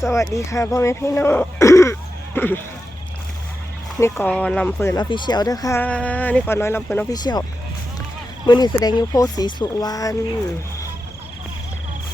สวัสดีค่ะพ่อแม่พี่น้องนี่ก่อนลำเฟิร์นออฟฟิเชียลเด้วยค่ะนี่ก่อนน้อยลำเฟิร์นออฟฟิเชียลมือนี้แสดงอยู่โพธิ์ศรีสุวรรณ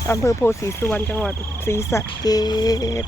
อำเภอโพธิ์ศรีสุวรรณจังหวัดศรีสะเกษ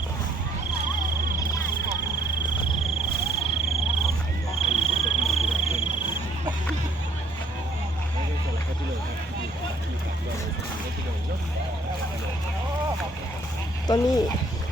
ตอนนี้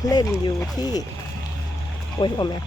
เล่นอยู่ที่โอ้ยพ่อแม่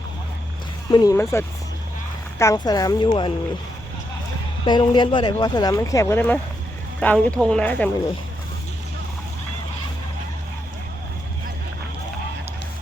มือนี้มันสดกลางสนามอยู่อัน ในโรงเรียนบ่ได้เพราะว่าสนามมันแคบก็ได้มะกลางอยู่ทงนะแต่มือนี้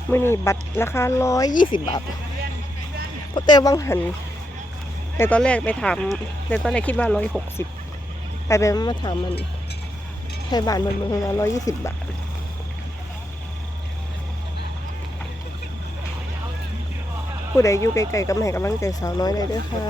มือนี้บัตรราคาร้อยยี่สิบบาทเพราะเต้วังหัน แต่ตอนแรกไปถามแต่ตอนแรกคิดว่าร้อยหกสิบไปไปมาถามมันไทยบาทมันเมืองละร้อยยี่สิบบาท ผู้ใดอยู่ไกลๆก็มาให้กำลังใจสาวน้อยเลยเด้วยค่ะ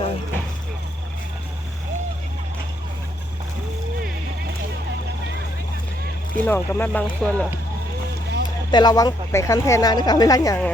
พี่น้องก็มาบางส่วนเนอะแต่ระวังไปคันแทนนะนะคะเวลาอย่างไง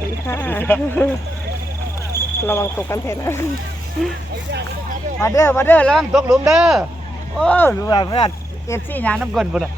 ดีค่ะ ระวังตกกันแทนนะ มาเด้อ มาเด้อระวังตกหลุมเด้อ โอ้รู้ว่าเมื่อเอฟซียางน้ำก้นบุญอะ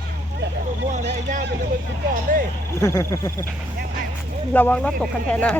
ระวังรถตกกันแทนนะ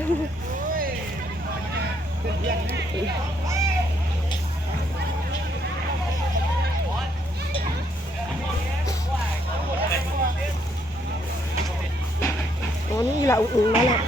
โอ้นี่เราอึ้งมาแล้ว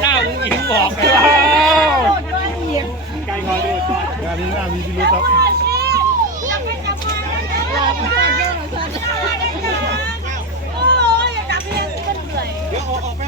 เจ้าอุ้งอิงบอกแล้วไกลคอยดูจอดงานนี้น่ามีพิรุธครับ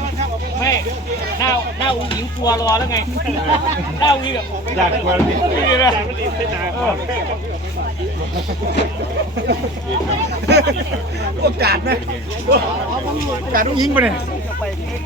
ไม่หน้าหน้าอุ้งอิงกลัวรอแล้วไงหน้าอุ้งอิงแบบอยากกวนพี่นี่นะมันติดเส้นหนาก่อนโอกาสนะโอกาสต้องยิงไปเนี่ย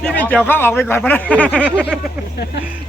ที่ไม่เกี่ยวก็ออกไปก่อนพะนะ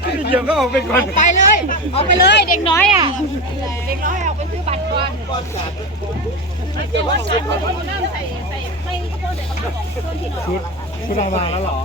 ที่ไม่เกี่ยวก็ออกไปก่อนไปเลยเอาไปเลยเด็กน้อยอะเด็กน้อยเอาไปซื้อบัตรก่อนเดี๋ยวว่าชุดคนน้ำใส่ใส่ไม่ข้าวโพดเดี๋ยวเขาบอกต้นที่หน่อยชุ ดชุดอะไรมาแล้วเหรอ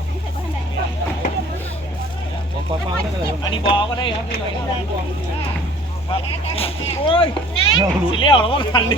อันนี้บอกก็ได้ครับนี่หน่อยครับโอ้ยสีเลี้ยวแล้วก็พันดิ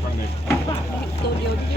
ฟังหนึ่ง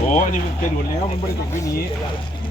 โอ้อันนี้มันเป็นหมดแล้ว มันไม่ได้ตกที่นี้ตัวน้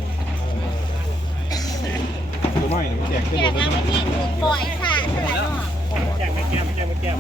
อยเนี่ยมันแจกเป็นหมดเลยปล่อยค่ะสลัดหน่อแก้มไม่แก้มไม่แก้มไม่แก้ม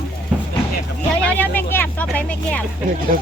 แก้มกับเดี๋ยวเดี๋ยวเดี๋ยวไม่แก้มก็ไปไม่แก้มเด็กแล้ว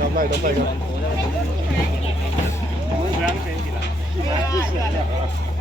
ครับไล่ต้องไปครับเรื่องเป็นกี่ละ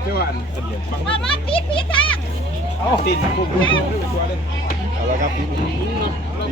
เชื่อว่าอันอันเดียวฟังมามาปิดปิดทางเอ้าติดปุ๊บปุ๊บปุ๊บไม่เป็นตัวเลยเอาละครับพี่พี่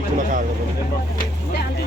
คุณราคากับผมเป็นว่าอล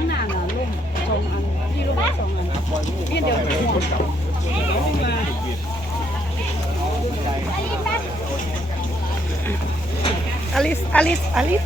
ิสอ ลิส อลิส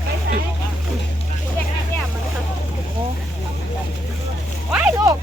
ว้ายลูก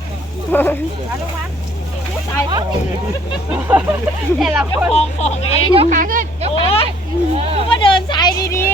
มาลูกมาใส่แต่เราก็มองของเองยกขาขึ้นยกขาคุณก็เดินสายดี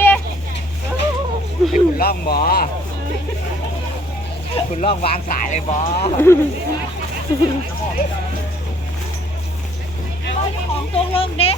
คุณล่องบอคุณล่องวางสายเลยบอๆของตรงลงเด้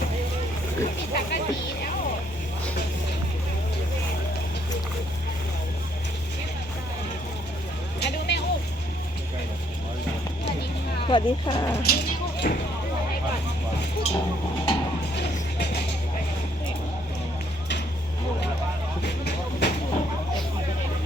สวัสดีค่ะ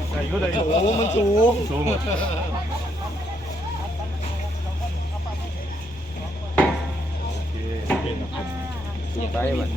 ใส่ก็ได้โอ้มันสูงสูงโอเคเป็นครับสูงไปมัน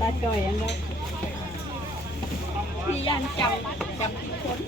ตาจ่อยอันนี้ พี่ยันจำจำที่คน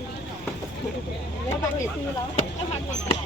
แล้วมันไดซื้อแล้วแล้วมันไปซื้อ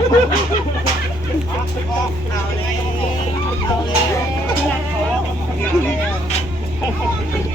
เอาเลยเอาเลย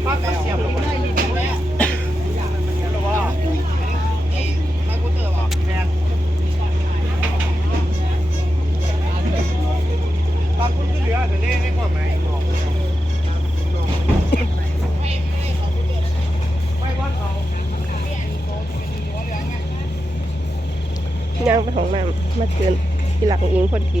ย่างไปของน้ำมาเกินที่หลังอิงพอดี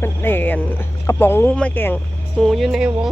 มันเด่นกระป๋องงูมาแกงงูอยู่ในวง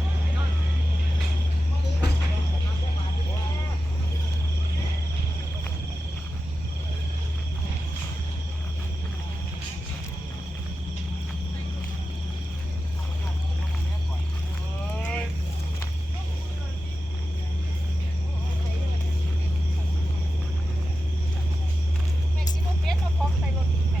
แม่กินรถเบสเอาของใส่รถแม่แม่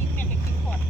กินแม่ก็กินขอด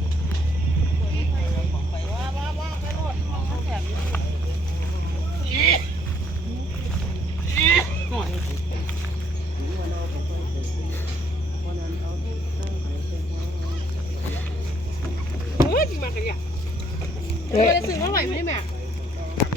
ว่าว่าว่าไปรถมองแสบอยู่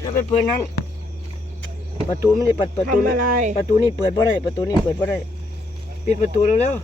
จะไปเปิดนั้น ประตูไม่ได้เปิดประตูทำอะไร ประตูนี่เปิดบ่ได้ประตูนี่เปิดบ่ได้ปิดประตูเร็ว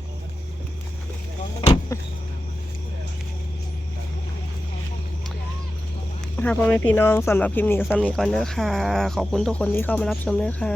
ค่ะพ่อแม่พี่น้องสำหรับคลิปนี้ก็สำนีก่อนเด้อค่ะ ขอบคุณทุกคนที่เข้ามารับชมด้วยค่ะ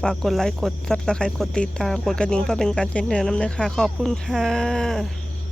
ฝากกดไลค์กดซับสไครต์กดติดตามกดกระดิ่งเพื่อเป็นการแจ้งเตือนน้ำเด้อค่ะ ขอบคุณค่ะ